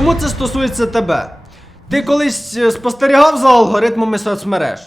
чому це стосується тебе? Ти колись е, спостерігав за алгоритмами соцмереж?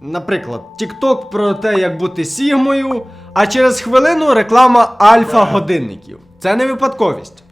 Наприклад, TikTok про те, як бути сігмою, а через хвилину реклама альфа-годинників. Це не випадковість.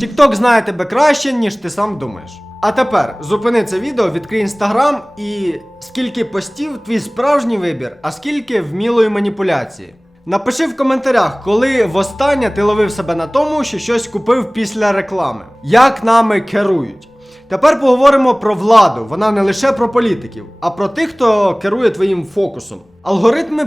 TikTok знає тебе краще, ніж ти сам думаєш. А тепер зупини це відео, відкрий інстаграм і скільки постів твій справжній вибір, а скільки вмілої маніпуляції. Напиши в коментарях, коли востаннє ти ловив себе на тому, що щось купив після реклами. Як нами керують. Тепер поговоримо про владу. Вона не лише про політиків, а про тих, хто керує твоїм фокусом. Алгоритми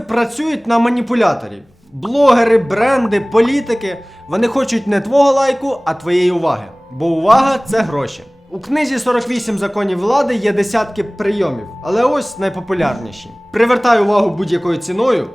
працюють на маніпуляторів. Блогери, бренди, політики вони хочуть не твого лайку, а твоєї уваги. Бо увага це гроші. У книзі 48 законів влади є десятки прийомів, але ось найпопулярніші. Привертай увагу будь-якою ціною.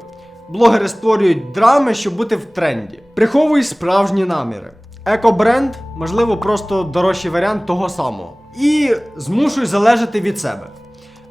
Блогери створюють драми, щоб бути в тренді. Приховуй справжні наміри. Екобренд, можливо, просто дорожчий варіант того самого. І змушуй залежати від себе.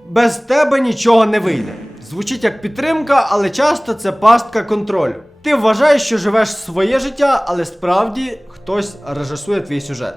Без тебе нічого не вийде. Звучить як підтримка, але часто це пастка контролю. Ти вважаєш, що живеш своє життя, але справді хтось режисує твій сюжет.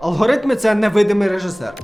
Алгоритми це невидимий режисер.